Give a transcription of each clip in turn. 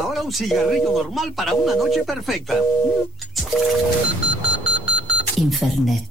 Ahora un cigarrillo normal para una noche perfecta. Infernet.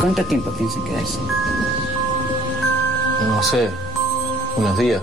¿Cuánto tiempo piensan quedarse? No sé, unos días.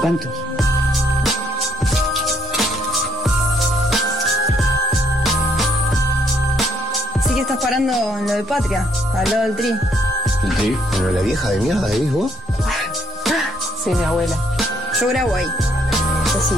¿Cuántos? Sí que estás parando en lo de Patria, al lado del tri. Sí. Pero la vieja de mierda, ¿eh, vos? Sí, mi abuela. Yo grabo ahí. Así,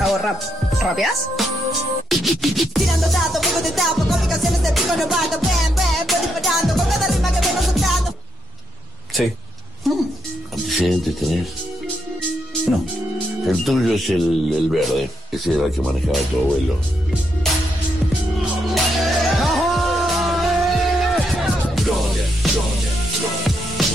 hago rap. ¿Rapeás? Tirando datos, pico de tapo, complicaciones de pico novato, bam, bam, voy disparando con cada rima que vengo soltando. Sí. ¿Antecedentes tenés? No. El tuyo es el, el verde. Ese era el que manejaba tu abuelo.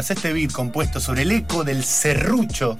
Este beat compuesto sobre el eco del serrucho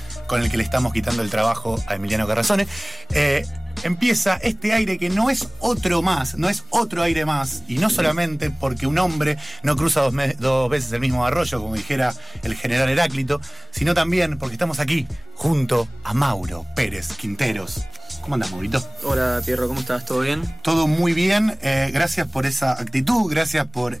con el que le estamos quitando el trabajo a Emiliano Carrazone, eh, empieza este aire que no es otro más, no es otro aire más, y no solamente porque un hombre no cruza dos, veces el mismo arroyo, como dijera el general Heráclito, sino también porque estamos aquí junto a Mauro Pérez Quinteros. ¿Cómo andas, Maurito? Hola, Pierro, ¿cómo estás? ¿Todo bien? Todo muy bien, eh, gracias por esa actitud, gracias por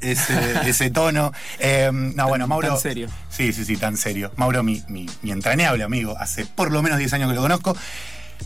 ese, ese tono. Eh, no, bueno, Mauro. tan serio. Sí, sí, sí, tan serio. Mauro, mi, mi, mi entrañable amigo, hace por lo menos 10 años que lo conozco.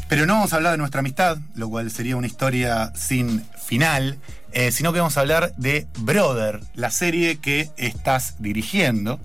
Pero no vamos a hablar de nuestra amistad, lo cual sería una historia sin final, eh, sino que vamos a hablar de Brother, la serie que estás dirigiendo.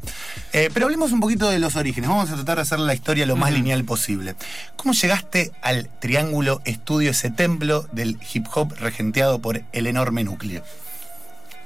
Eh, pero hablemos un poquito de los orígenes. Vamos a tratar de hacer la historia lo más lineal posible. ¿Cómo llegaste al Triángulo Estudio, ese templo del hip hop regenteado por el enorme núcleo?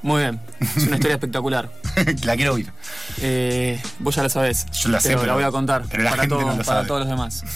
Muy bien. Es una historia espectacular. la quiero oír. Eh, vos ya la sabés. Yo la sé, pero pero- la voy a contar pero la para, gente todo- no lo para sabe. todos los demás.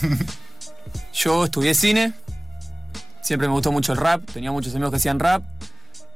Yo estudié cine. Siempre me gustó mucho el rap. Tenía muchos amigos que hacían rap.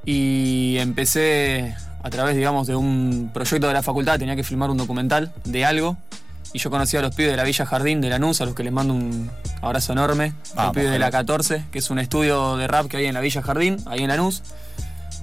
Y empecé a través, digamos, de un proyecto de la facultad. Tenía que filmar un documental de algo. Y yo conocí a los pibes de la Villa Jardín de Lanús, a los que les mando un abrazo enorme. Vamos, los pibes de la ojalá. 14, que es un estudio de rap que hay en la Villa Jardín, ahí en Lanús.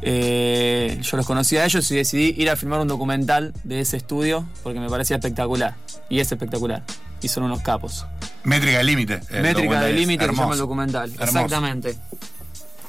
Eh, yo los conocí a ellos y decidí ir a filmar un documental de ese estudio porque me parecía espectacular. Y es espectacular. Y son unos capos. Métrica de límite. Métrica de límite que se llama el documental. Hermoso. Exactamente.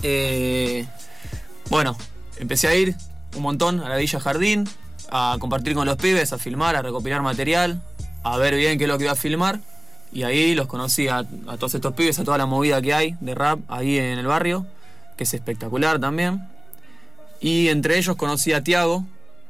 Eh, bueno, empecé a ir un montón a la Villa Jardín, a compartir con los pibes, a filmar, a recopilar material, a ver bien qué es lo que iba a filmar. Y ahí los conocí a, a todos estos pibes, a toda la movida que hay de rap ahí en el barrio, que es espectacular también. Y entre ellos conocí a Tiago,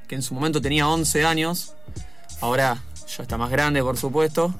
que en su momento tenía 11 años, ahora ya está más grande por supuesto,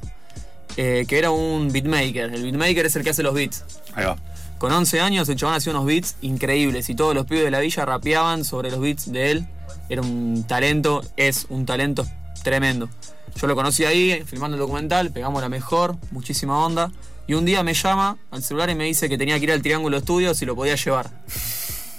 eh, que era un beatmaker. El beatmaker es el que hace los beats. Ahí va. Con 11 años el chabón hacía unos beats increíbles y todos los pibes de la villa rapeaban sobre los beats de él. Era un talento, es un talento tremendo. Yo lo conocí ahí, filmando el documental, pegamos la mejor, muchísima onda. Y un día me llama al celular y me dice que tenía que ir al Triángulo Estudios y lo podía llevar.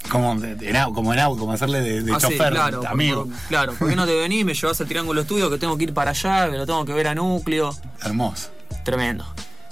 Como, en como en au- como hacerle de, de Ah, sí, chofer, claro, de por- amigo. por- claro, ¿por qué no te venís? Me llevas al Triángulo Estudio que tengo que ir para allá, que lo tengo que ver a Núcleo. Hermoso. Tremendo.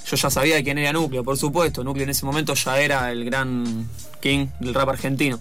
Yo ya sabía quién era Núcleo, por supuesto. Núcleo en ese momento ya era el gran king del rap argentino.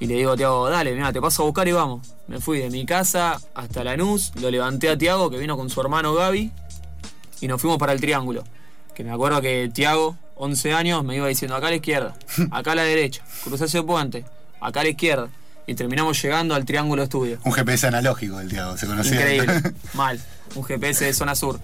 Y le digo a Tiago, dale, mira, te paso a buscar y vamos. Me fui de mi casa hasta Lanús, lo levanté a Tiago, que vino con su hermano Gaby, y nos fuimos para el Triángulo. Que me acuerdo que Tiago, 11 años, me iba diciendo acá a la izquierda, acá a la derecha, cruzá ese puente, acá a la izquierda. Y terminamos llegando al Triángulo Estudio. Un GPS analógico del Tiago, se conocía. Increíble. Mal. Un GPS de zona sur.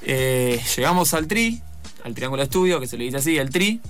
Eh, llegamos al Tri, al Triángulo Estudio, que se le dice así, el Tri.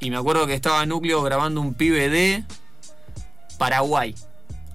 Y me acuerdo que estaba Núcleo grabando un pibe de Paraguay.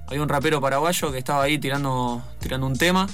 Había un rapero paraguayo que estaba ahí tirando, tirando un tema.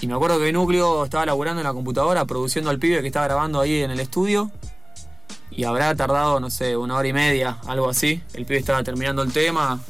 Y me acuerdo que Núcleo estaba laburando en la computadora, produciendo al pibe que estaba grabando ahí en el estudio. Y habrá tardado, no sé, una hora y media, algo así. El pibe estaba terminando el tema,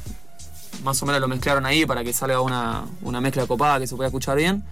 más o menos lo mezclaron ahí para que salga una, una mezcla copada que se pueda escuchar bien.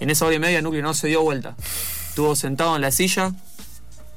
En esa hora y media Núcleo no se dio vuelta. Estuvo sentado en la silla,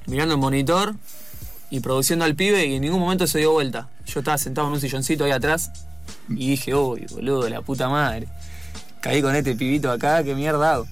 mirando el monitor y produciendo al pibe y en ningún momento se dio vuelta. Yo estaba sentado en un silloncito ahí atrás Y dije, uy, boludo, la puta madre. Caí con este pibito acá, qué mierda hago.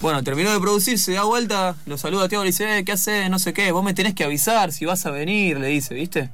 Bueno, terminó de producir, se da vuelta, lo saluda a Tiago, le dice, eh, ¿qué haces? No sé qué, vos me tenés que avisar si vas a venir, le dice, ¿viste?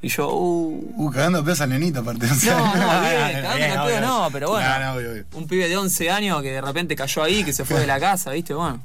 Y yo, uh. Uh, cagando pedos al nenito, aparte. o sea, No, no, bien, cagando el obvio, pedo no, pero bueno. No, no, obvio, obvio. Un pibe de 11 años que de repente cayó ahí, que se fue de la casa, ¿viste? Bueno.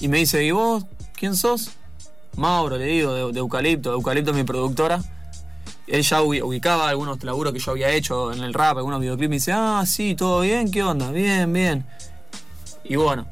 Y me dice, ¿y vos? ¿Quién sos? Mauro, le digo, de, de Eucalipto. Eucalipto es mi productora. Él ya ubi- ubicaba algunos laburos que yo había hecho en el rap, algunos videoclips. Me dice, ah, sí, todo bien, ¿qué onda? Bien, bien. Y bueno,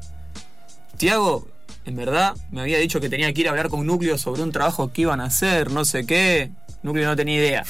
Tiago, en verdad, me había dicho que tenía que ir a hablar con Núcleo sobre un trabajo que iban a hacer, no sé qué. Núcleo no tenía idea.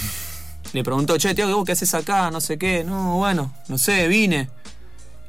Le preguntó, che, Tiago, ¿vos qué haces acá? No sé qué. No, bueno, no sé, vine.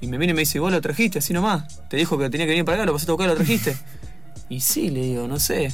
Y me viene y me dice, vos lo trajiste así nomás. Te dijo que tenía que venir para acá, lo pasaste a buscar, lo trajiste. y sí, le digo, no sé.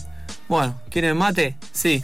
Bueno, ¿quieren mate? Sí.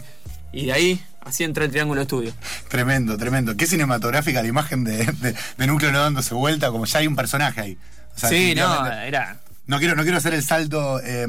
Y de ahí, así entra el Triángulo Estudio. Tremendo, tremendo. Qué cinematográfica la imagen de, de, de Núcleo no dándose vuelta, como ya hay un personaje ahí. O sea, sí, no, era... No quiero, no quiero hacer el salto. eh,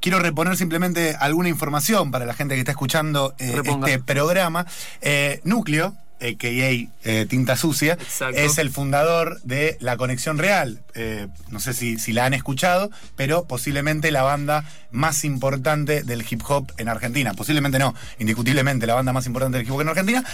quiero reponer simplemente alguna información para la gente que está escuchando eh, este programa. Eh, Núcleo, a.k.a. eh, Tinta Sucia, Exacto. es el fundador de La Conexión Real. Eh, no sé si, si la han escuchado, pero posiblemente la banda más importante del hip hop en Argentina. Posiblemente no, indiscutiblemente la banda más importante del hip hop en Argentina.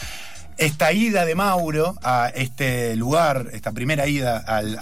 Esta ida de Mauro a este lugar, esta primera ida al,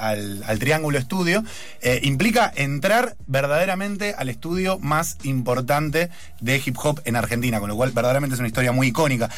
al- Triángulo Estudio, eh, implica entrar verdaderamente al estudio más importante de hip hop en Argentina, con lo cual verdaderamente es una historia muy icónica.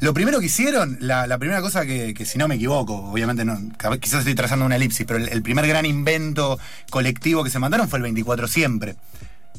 Lo primero que hicieron, la, la primera cosa que, si no me equivoco, obviamente no, quizás estoy trazando una elipsis, pero el, el primer gran invento colectivo que se mandaron fue el 24 siempre.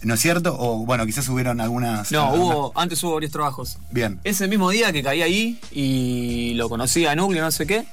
¿No es cierto? O bueno, quizás hubieron algunas... No, algunas- hubo, antes hubo varios trabajos. Bien. Ese mismo día que caí ahí y lo conocí a Núcleo, no sé qué,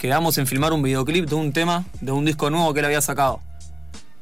quedamos en filmar un videoclip de un tema, de un disco nuevo que él había sacado.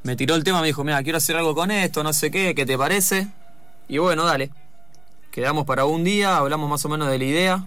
Me tiró el tema, me dijo, mira, quiero hacer algo con esto, no sé qué, ¿qué te parece? Y bueno, dale. Quedamos para un día, hablamos más o menos de la idea.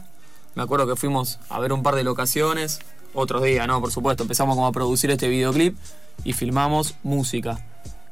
Me acuerdo que fuimos a ver un par de locaciones. Otros días, no, por supuesto. Empezamos como a producir este videoclip y filmamos música.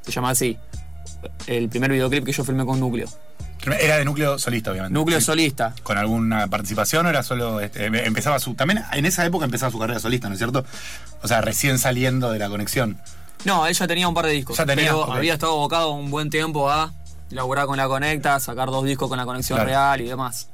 Se llama así. El primer videoclip que yo filmé con Núcleo. Era de núcleo solista, obviamente. Núcleo Sí. solista. ¿Con alguna participación o era solo. este, em- empezaba su. También en esa época empezaba su carrera solista, ¿no es cierto? O sea, recién saliendo de la conexión. No, él ya tenía un par de discos. Ya tenía, pero había estado abocado un buen tiempo a laburar con la Conecta, sacar dos discos con la conexión Claro. real y demás.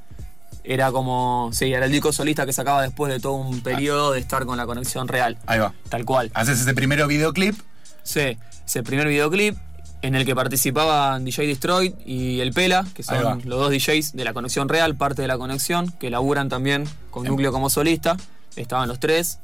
Era como. Sí, era el disco solista que sacaba después de todo un periodo de estar con la conexión real. Ahí va. Tal cual. Haces ese primero videoclip. Sí, ese primer videoclip en el que participaban DJ Destroy y El Pela, que son los dos DJs de la conexión real, parte de la conexión, que laburan también con Núcleo como solista. Estaban los tres.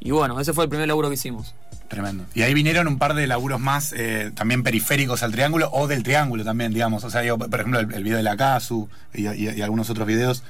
Y bueno, ese fue el primer laburo que hicimos. Tremendo. Y ahí vinieron un par de laburos más, eh, también periféricos al triángulo, o del triángulo también, digamos. O sea, digo, por ejemplo, el, el video de la Casu y, y- y algunos otros videos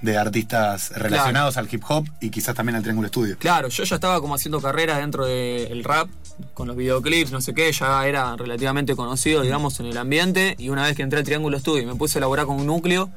de artistas relacionados al hip hop y quizás también al Triángulo Estudio. Claro, yo ya estaba como haciendo carrera dentro del rap, con los videoclips, no sé qué, ya era relativamente conocido, digamos, en el ambiente. Y una vez que entré al Triángulo Estudio y me puse a elaborar con un núcleo,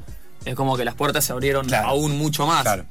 es como que las puertas se abrieron Claro. aún mucho más. Claro.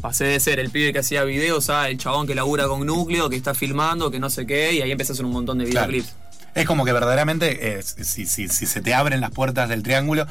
Pasé de ser el pibe que hacía videos a el chabón que labura con núcleo, que está filmando, que no sé qué, y ahí empecé a hacer un montón de videoclips. Es como que verdaderamente, eh, si, si- si se te abren las puertas del triángulo,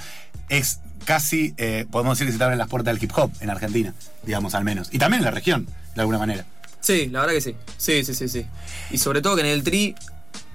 es casi, eh, podemos decir que se te abren las puertas del hip hop en Argentina, digamos al menos. Y también en la región, de alguna manera. Sí, la verdad que sí. Sí, sí, sí, sí. Y sobre todo que en el Tri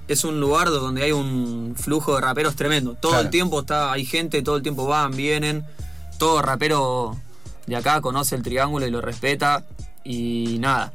es un lugar donde hay un flujo de raperos tremendo. Todo Claro. el tiempo está, hay gente, todo el tiempo van, vienen. Todo rapero de acá conoce el triángulo y lo respeta. Y nada.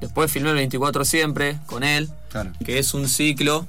Después filmé el 24 siempre con él, Claro. que es un ciclo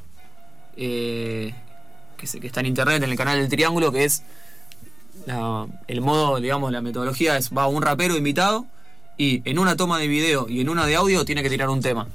eh, que, se- que está en internet, en el canal del triángulo, que es la- el modo, digamos, la metodología es va un rapero invitado y en una toma de video y en una de audio tiene que tirar un tema.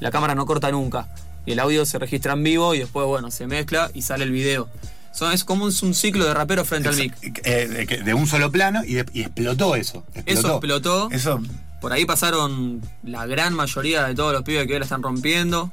La cámara no corta nunca. Y el audio se registra en vivo y después, bueno, se mezcla y sale el video. Son- es como un, un ciclo de rapero frente al mic. Eh, de, un solo plano y, de- y explotó eso. Eso explotó. Eso Por ahí pasaron la gran mayoría de todos los pibes que hoy la están rompiendo.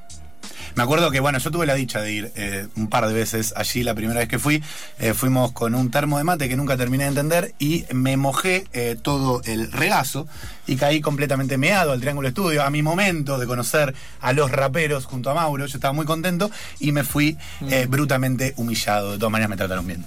Me acuerdo que, bueno, yo tuve la dicha de ir eh, un par de veces allí la primera vez que fui. Eh, fuimos con un termo de mate que nunca terminé de entender y me mojé eh, todo el regazo y caí completamente meado al Triángulo Estudio. A mi momento de conocer a los raperos junto a Mauro, yo estaba muy contento y me fui Mm. brutalmente humillado. De todas maneras me trataron bien.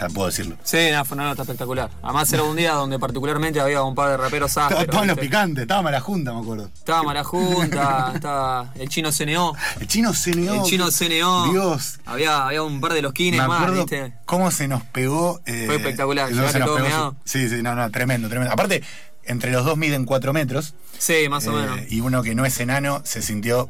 Sea, puedo decirlo. Sí, no, fue una nota espectacular. Además era un día donde particularmente había un par de raperos ásperos. Estaban los picantes, estaba mala junta, me acuerdo. Estaba Malajunta, estaba el chino CNO. El chino CNO. El chino CNO. Dios. Había, había un par de los Me kines más, acuerdo ¿viste? cómo se nos pegó. eh, Fue espectacular, se nos todo pegó su- Sí, sí, no, no, tremendo, tremendo. Aparte, entre los dos miden cuatro metros. Sí, más o eh, menos. Y uno que no es enano se sintió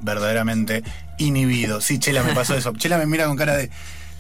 verdaderamente inhibido. Sí, Chela me pasó eso. Chela me mira con cara de.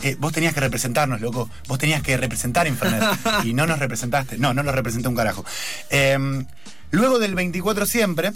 Eh, vos tenías que representarnos, loco. Vos tenías que representar Infernet. y no nos representaste. No, no nos representé un carajo. Eh, luego del 24 siempre,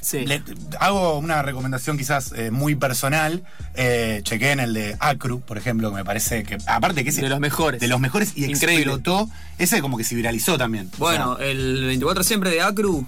Sí. le- hago una recomendación quizás eh, muy personal. Eh, chequé en el de Acru, por ejemplo, que me parece que. Aparte que ese. De los mejores. De los mejores y Increíble. explotó. Ese como que se viralizó también. O Bueno, sea, el 24 siempre de Acru,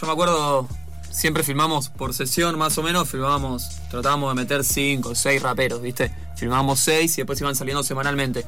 yo me acuerdo, siempre filmamos por sesión más o menos, filmábamos, tratábamos de meter 5 o 6 raperos, ¿viste? Filmábamos 6 y después iban saliendo semanalmente.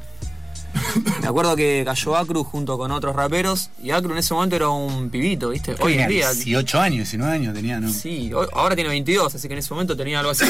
Me acuerdo que cayó Acru junto con otros raperos y Acru en ese momento era un pibito, ¿viste? Hoy en día. 18 años, 19 años tenía, ¿no? Sí, hoy- ahora tiene 22, así que en ese momento tenía algo así.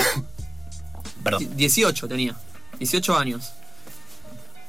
Perdón. 18 tenía. 18 años.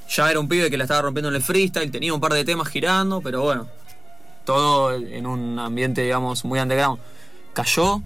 Ya era un pibe que la estaba rompiendo en el freestyle, tenía un par de temas girando, pero bueno. Todo en un ambiente, digamos, muy underground. Cayó,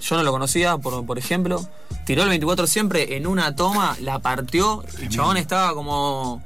yo no lo conocía, por, por ejemplo. Tiró el 24 siempre en una toma, la partió. El chabón estaba como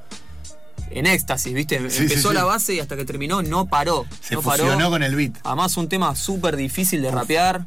en éxtasis, ¿viste? Sí, Empezó sí, la base y hasta que terminó no paró. Se no paró. fusionó con el beat. Además, un tema súper difícil de rapear,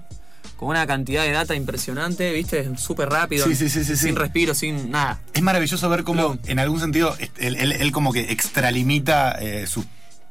con una cantidad de data impresionante, ¿viste? Súper rápido, Sí, sí, sí, sí, sin respiro, sin nada. Es maravilloso ver cómo, en algún sentido, est- él, él- él como que extralimita eh, sus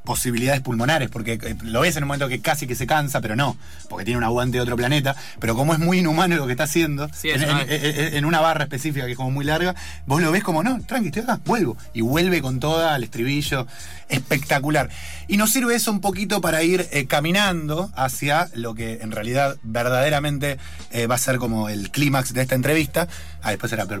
posibilidades pulmonares, porque eh, lo ves en un momento que casi que se cansa, pero no, porque tiene un aguante de otro planeta, pero como es muy inhumano lo que está haciendo, Sí, en, eso en- es. en- en una barra específica que es como muy larga, vos lo ves como, no, tranqui, estoy acá, vuelvo, y vuelve con toda al estribillo, espectacular. Y nos sirve eso un poquito para ir eh, caminando hacia lo que en realidad verdaderamente eh, va a ser como el clímax de esta entrevista. Ah, después era peor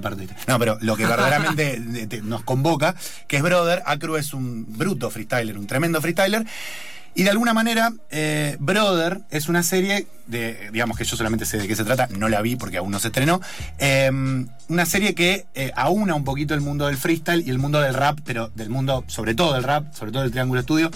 parte. No, pero lo que verdaderamente de- de- nos convoca, que es Brother, Acru es un bruto freestyler, un tremendo freestyler. Y de alguna manera, eh, Brother es una serie de, digamos que yo solamente sé de qué se trata, no la vi porque aún no se estrenó. eh, una serie que eh, aúna un poquito el mundo del freestyle y el mundo del rap, pero del mundo, sobre todo del rap, sobre todo del Triángulo Estudio.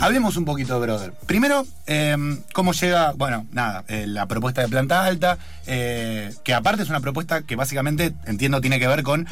Hablemos un poquito de Brother. Primero, eh, cómo llega, bueno, nada, eh, la propuesta de planta alta, eh, que aparte es una propuesta que básicamente, entiendo, tiene que ver con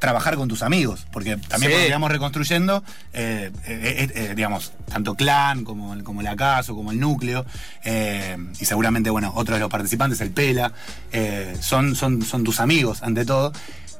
trabajar con tus amigos, porque también Sí. cuando reconstruyendo, eh, digamos, tanto Clan como, como la Caso, como el Núcleo, y seguramente, bueno, otros de los participantes, el Pela, eh, son, son, son tus amigos, ante todo.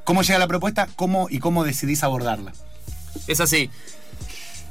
¿Cómo llega la propuesta? ¿Cómo y cómo decidís abordarla? Es así.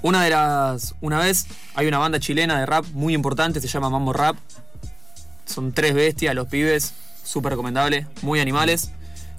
Una de las. Una vez hay una banda chilena de rap muy importante, se llama Mambo Rap. Son tres bestias, los pibes, súper recomendable, muy animales,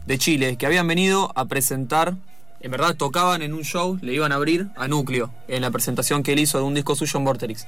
de Chile, que habían venido a presentar. En verdad tocaban en un show, le iban a abrir a Núcleo, en la presentación que él hizo de un disco suyo en Vorterix.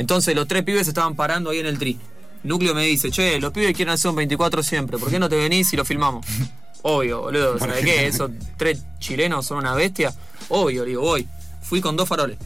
Entonces los tres pibes estaban parando ahí en el tri. Núcleo me dice, che, los pibes quieren hacer un 24 siempre, ¿por qué no te venís y lo filmamos? Obvio, boludo, ¿sabes qué? Esos tres chilenos son una bestia. Obvio, le digo, voy. Fui con dos faroles.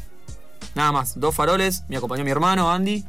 Nada más, dos faroles, me acompañó mi hermano, Andy,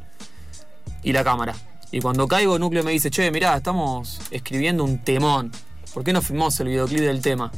y la cámara. Y cuando caigo, Núcleo me dice, che, mirá, estamos escribiendo un temón. ¿Por qué no filmamos el videoclip del tema?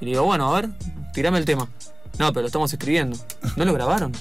Y le digo, bueno, a ver, tirame el tema. No, pero lo estamos escribiendo. ¿No lo grabaron?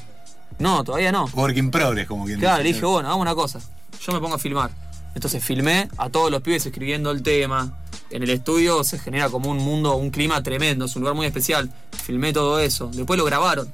No, todavía no. Work in progress, como quien Claro, dice. le dije, bueno, hagamos una cosa. Yo me pongo a filmar. Entonces filmé a todos los pibes escribiendo el tema. En el estudio se genera como un mundo, un clima tremendo, es un lugar muy especial. Filmé todo eso. Después lo grabaron.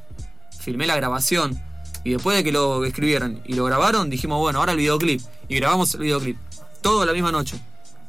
Filmé la grabación. Y después de que lo escribieron y lo grabaron, dijimos, bueno, ahora el videoclip. Y grabamos el videoclip. Todo la misma noche.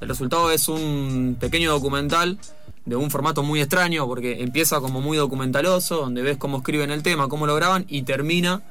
El resultado es un pequeño documental de un formato muy extraño porque empieza como muy documentaloso, donde ves cómo escriben el tema, cómo lo graban y termina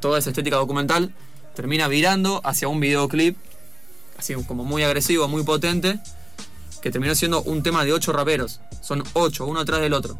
toda esa estética documental, termina virando hacia un videoclip, así como muy agresivo, muy potente, que terminó siendo un tema de ocho raperos. Son ocho, uno atrás del otro.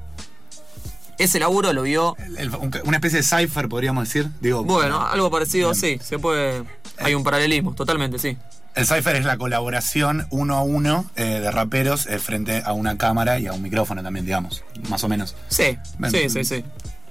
Ese laburo lo vio. El- una especie de cipher, podríamos decir. Digo, Bueno, algo parecido, sí, se puede. Hay un paralelismo, totalmente, sí. El cipher es la colaboración uno a uno eh, de raperos eh, frente a una cámara y a un micrófono también, digamos, más o menos. Sí, Ven. sí, sí, sí.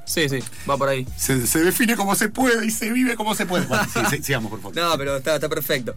Sí, sí, va por ahí. Se, se define como se puede y se vive como se puede. Bueno, sí, sí, sigamos, por favor. No, pero está, está perfecto.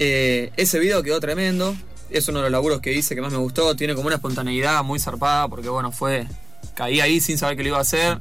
Eh, ese video quedó tremendo. Es uno de los laburos que hice que más me gustó. Tiene como una espontaneidad muy zarpada porque, bueno, fue caí ahí sin saber que lo iba a hacer.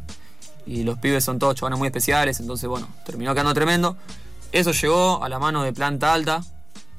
Y los pibes son todos chavales muy especiales, entonces bueno, terminó quedando tremendo. Eso llegó a la mano de Planta Alta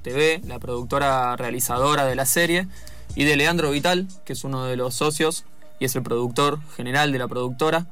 TV, la productora realizadora de la serie, y de Leandro Vital, que es uno de los socios y es el productor general de la productora,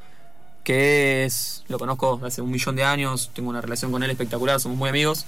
que es, lo conozco hace un millón de años, tengo una relación con él espectacular, somos muy amigos.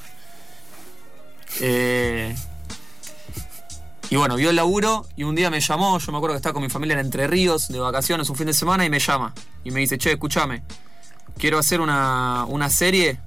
Eh, y bueno, vio el laburo y un día me llamó, yo me acuerdo que estaba con mi familia en Entre Ríos de vacaciones un fin de semana y me llama y me dice, che, escúchame, quiero hacer una, una serie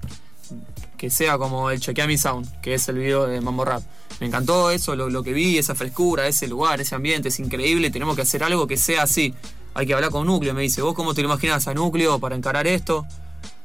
que sea como el Chequea Mi Sound, que es el video de Mambo Rap. Me encantó eso, lo, lo que vi, esa frescura, ese lugar, ese ambiente, es increíble, tenemos que hacer algo que sea así. Hay que hablar con Núcleo, me dice, ¿vos cómo te lo imaginas a Núcleo para encarar esto?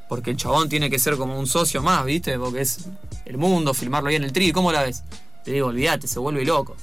Porque el chabón tiene que ser como un socio más, ¿viste? Porque es el mundo, filmarlo ahí en el tri, ¿cómo la ves? Te digo, olvídate, se vuelve loco.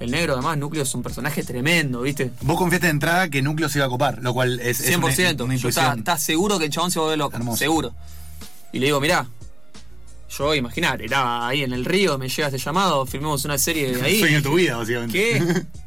El negro, además, Núcleo es un personaje tremendo, ¿viste? Vos confiaste de entrada que Núcleo se iba a copar, lo cual es, es 100%. una, una Yo estaba, intuición. estaba seguro que el chabón se va a volver loco. Hermoso. Seguro. Y le digo, mirá, yo imaginar, era ahí en el río, me llega este llamado, filmemos una serie de ahí. Sueño de tu vida, básicamente. ¿Qué?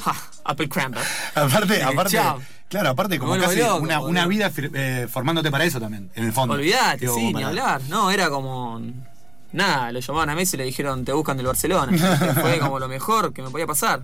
Ja, Apple Cramper. aparte, aparte, Chao. claro, aparte como casi loco, una, vida eh, formándote para eso también, en el fondo. Olvídate, Digo, sí, ni hablar. No, era como. Nada, lo llamaban a Messi y le dijeron, te buscan del Barcelona. Fue como lo mejor que me podía pasar.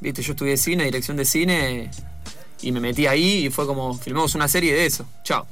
Viste, yo estudié cine, dirección de cine, y me metí ahí y fue como, filmamos una serie de eso. Chao.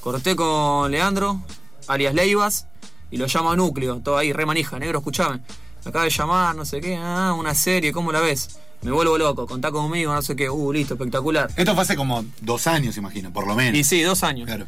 Corté con Leandro, alias Leivas, y lo llamo a Núcleo, todo ahí, re manija, negro, escuchame. Me acaba de llamar, no sé qué, ah, una serie, ¿cómo la ves? Me vuelvo loco, contá conmigo, no sé qué, uh, listo, espectacular. Esto fue hace como dos años, imagino, por lo menos. Y sí, dos años. Claro.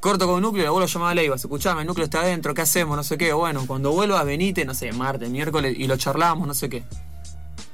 Corto con núcleo, le vuelvo a llamar a Leivas. Escuchame, el núcleo está adentro, ¿qué hacemos? No sé qué. Bueno, cuando vuelvas, venite, no sé, martes, miércoles, y lo charlamos, no sé qué.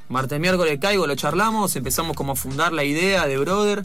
Martes, miércoles caigo, lo charlamos, empezamos como a fundar la idea de Brother.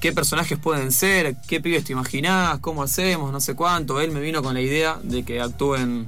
¿Qué personajes pueden ser? ¿Qué pibes te imaginás? ¿Cómo hacemos? No sé cuánto. Él me vino con la idea de que actúen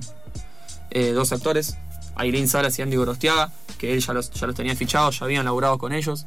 eh, dos actores, Aileen Salas y Andy Gorostiaga, que él ya los, ya los tenía fichados, ya habían laburado con ellos.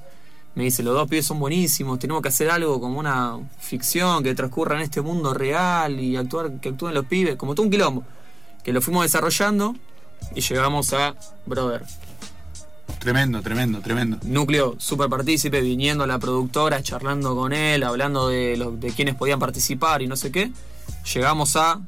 Me dice, los dos pibes son buenísimos, tenemos que hacer algo como una ficción que transcurra en este mundo real y actuar, que actúen los pibes, como todo un quilombo. Que lo fuimos desarrollando y llegamos a Brother. Tremendo, tremendo, tremendo. Núcleo súper partícipe, viniendo a la productora, charlando con él, hablando de, lo- de quienes podían participar y no sé qué. Llegamos a,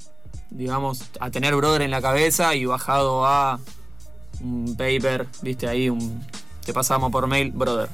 digamos, a tener Brother en la cabeza y bajado a un paper, viste ahí, un, te pasamos por mail, Brother.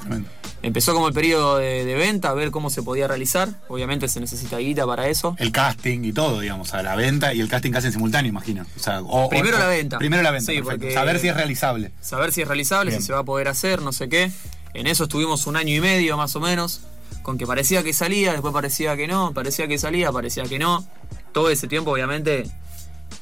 Tremendo. Empezó como el periodo de, de venta, a ver cómo se podía realizar. Obviamente se necesita guita para eso. El casting y todo, digamos, a la venta y el casting casi en simultáneo, imagino. O sea, o- Primero o- la venta. Primero la venta, Sí, perfecto. porque- Saber si es realizable. Saber si es realizable, Bien. si se va a poder hacer, no sé qué. En eso estuvimos un año y medio más o menos, con que parecía que salía, después parecía que no, parecía que salía, parecía que no. Todo ese tiempo, obviamente,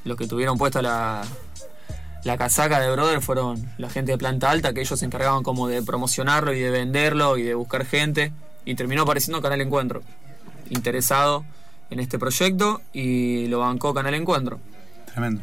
los que tuvieron puesta la, la casaca de Brother fueron la gente de planta alta, que ellos se encargaban como de promocionarlo y de venderlo y de buscar gente. Y terminó apareciendo Canal Encuentro, interesado en este proyecto y lo bancó Canal Encuentro. Tremendo.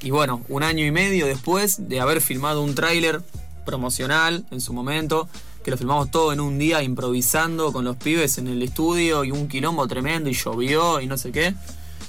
Y bueno, un año y medio después de haber filmado un tráiler promocional en su momento, que lo filmamos todo en un día improvisando con los pibes en el estudio y un quilombo tremendo y llovió y no sé qué.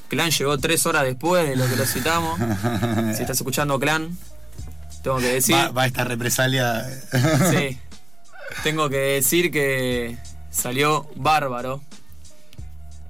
Clan llegó tres horas después de lo que lo citamos. si estás escuchando Clan, tengo que decir... Va, va esta represalia. Sí. Tengo que decir que salió bárbaro.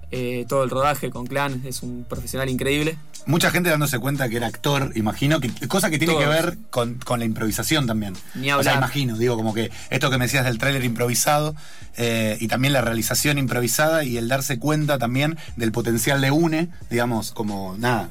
Eh, todo el rodaje con Clan es un profesional increíble. Mucha gente dándose cuenta que era actor, imagino, que cosa que tiene Todos. que ver con, con la improvisación también. Ni O sea, hablar. imagino, digo, como que esto que me decías del tráiler improvisado eh, y también la realización improvisada y el darse cuenta también del potencial de UNE, digamos, como nada.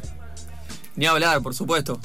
Ni hablar, por supuesto.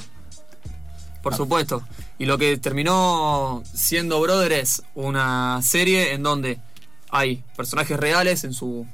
Por supuesto. Y lo que terminó siendo Brother es una serie en donde hay personajes reales en su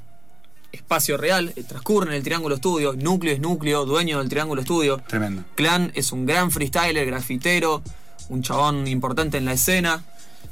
espacio real, eh, transcurren en el Triángulo Estudio, Núcleo es Núcleo, dueño del Triángulo Estudio. Tremendo. Clan es un gran freestyler, grafitero, un chabón importante en la escena.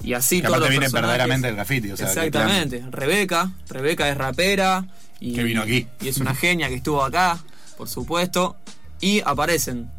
Y así Que todos los viene verdaderamente del graffiti. O sea, Exactamente. Rebeca. Rebeca es rapera. Y, Que vino aquí. Y es una genia que estuvo acá, por supuesto. Y aparecen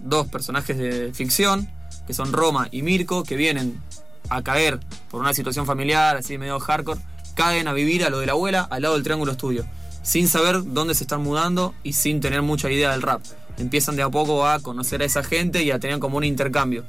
dos personajes de ficción, que son Roma y Mirko, que vienen a caer por una situación familiar, así medio hardcore, caen a vivir a lo de la abuela al lado del Triángulo Estudio, sin saber dónde se están mudando y sin tener mucha idea del rap. Empiezan de a poco a conocer a esa gente y a tener como un intercambio.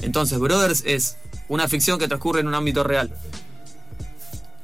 Entonces, Brothers es una ficción que transcurre en un ámbito real.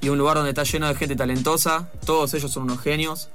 y un lugar donde está lleno de gente talentosa. Todos ellos son unos genios.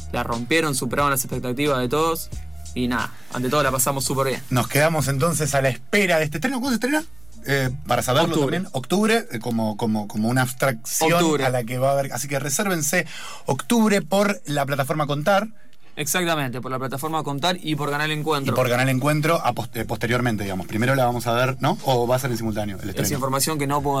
La rompieron, superaron las expectativas de todos. Y nada, ante todo la pasamos súper bien. Nos quedamos entonces a la espera de este estreno. ¿Cuándo se estrena? Eh, para saberlo Octubre. también, octubre, eh, como, como, como una abstracción Octubre. a la que va a haber. Así que resérvense octubre por la plataforma Contar Exactamente, por la plataforma Contar y por Canal y Encuentro. por Canal Encuentro a post- eh, posteriormente, digamos. Primero la vamos a ver, ¿no? ¿O va a ser en simultáneo el Es información que no puedo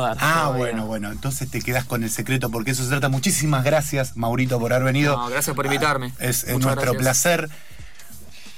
dar. Ah, todavía. bueno, bueno. Entonces te quedas con el secreto porque eso se trata. Muchísimas gracias, Maurito, por haber venido. No, gracias por invitarme. Ah, Es, es Muchas nuestro gracias. placer.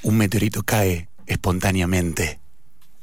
Un meteorito cae espontáneamente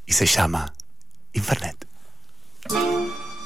y se llama Infernet.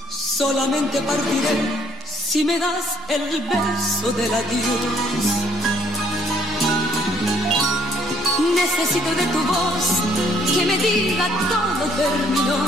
Solamente partiré si me das el beso del adiós. Necesito de tu voz que me diga todo terminó.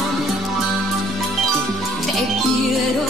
Te quiero,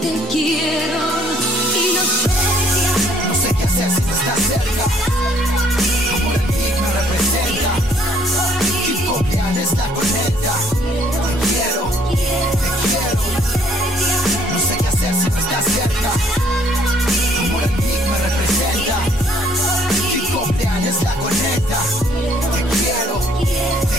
te quiero y no sé qué hacer. No sé qué hacer si no estás cerca.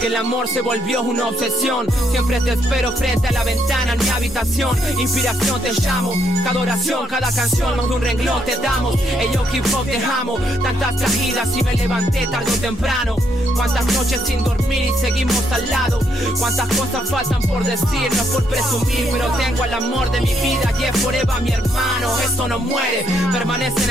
Que el amor se volvió una obsesión. Siempre te espero frente a la ventana en mi habitación. Inspiración te llamo, cada oración, cada canción, más de un renglón te damos. Ello hip hop te amo, tantas caídas y me levanté tarde o temprano. Cuántas noches sin dormir y seguimos al lado. Cuántas cosas faltan por decir, no por presumir, pero tengo al amor de mi vida y es forever mi hermano. Esto no muere, permanece en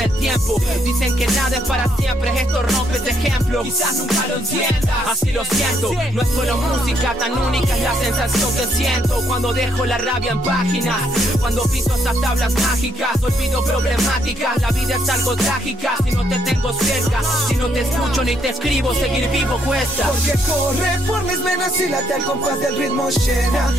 el tiempo. Dicen que nada es para siempre, esto rompe este ejemplo. Quizás nunca lo entiendas, así lo siento. No es solo música, tan única es la sensación que siento cuando dejo la rabia en páginas. Cuando piso estas tablas mágicas, olvido problemáticas. La vida es algo trágica si no te tengo cerca. Si no te escucho ni te escribo, seguir vivo Porque corre por mis venas y late al compás del ritmo llena.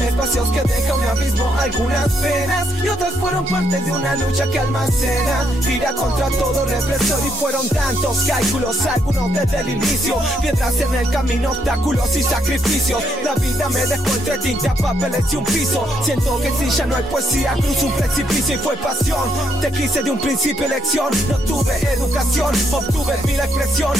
Espacios que deja un abismo, algunas penas. Y otras fueron parte de una lucha que almacena. Ira contra todo represor y fueron tantos cálculos. Algunos desde el inicio Piedras en el camino, obstáculos y sacrificios. La vida me dejó entre tinta, papeles y un piso. Siento que si ya no hay poesía, cruzo un precipicio y fue pasión. Te quise de un principio elección, no tuve educación Obtuve mi expresión,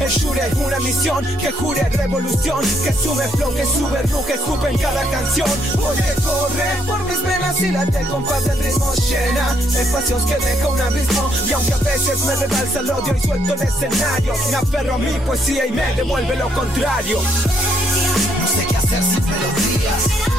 el shure una misión Que jure revolución, que sube flow, que sube ru, que escupe en cada canción. Porque corre por mis venas y late el compás del ritmo llena Espacios que deja un abismo. Y aunque a veces me rebalsa el odio y suelto el escenario Me aferro a mi poesía y me devuelve lo contrario. No sé qué hacer sin melodías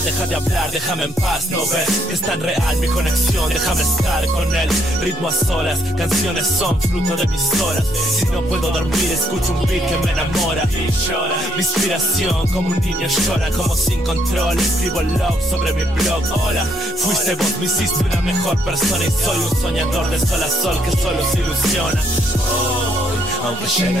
Deja de hablar, déjame en paz, no ves que es tan real mi conexión, déjame estar con él, ritmo a solas, canciones son fruto de mis horas, si no puedo dormir escucho un beat que me enamora y llora, mi inspiración como un niño llora, como sin control, escribo love sobre mi blog, hola, fuiste vos, me hiciste una mejor persona y soy un soñador de sol a sol que solo se ilusiona. Hoy, aunque llegue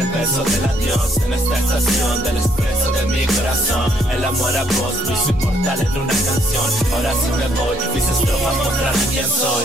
el beso del adiós en esta estación del expreso de mi corazón, el amor a vos lo hizo inmortal en una canción. Ahora sí me voy, mis estrofas mostrarán quién soy.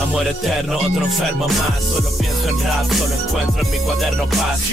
Amor eterno, otro enfermo más. Solo pienso en rap, solo encuentro en mi cuaderno paz.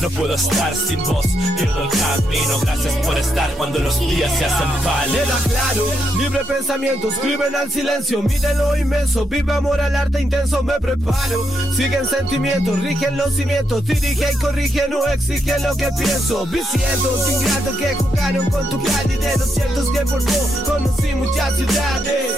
No puedo estar sin vos, pierdo el camino. Gracias por estar cuando los días se hacen falta. Queda claro, libre pensamiento, escriben al silencio, mide lo inmenso, vive amor al arte intenso, me preparo. Siguen sentimientos, rigen los cimientos, dirige y corrige, no exige lo que pienso. Vicientos ingratos que jugaron con tu calidez, los ciertos que vos conocí muchas ciudades.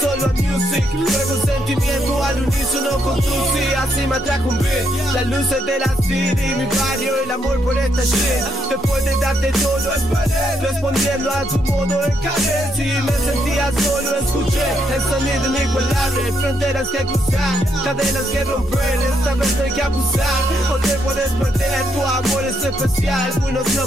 Solo a music, luego sentimiento al unísono con tu sí, así me atrajo un beat. Las luces de la city, mi barrio, el amor por esta shit. Después de darte todo, esperé, respondiendo a tu modo en cadencia. Y me sentía solo, escuché el sonido inigualable, fronteras que cruzar, cadenas que romper. Esta vez hay que abusar, o te puedes perder, tu amor es especial. Algunos no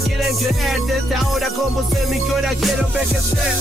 quieren creer, desde ahora como vos en mi cora quiero envejecer.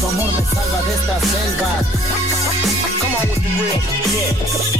Tu amor me salva de esta selva. Come on with the real, yeah.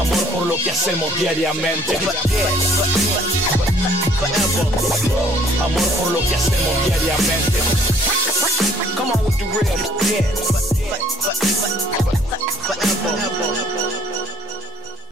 Amor por lo que hacemos diariamente. Amor por lo que hacemos diariamente. Come on with the real.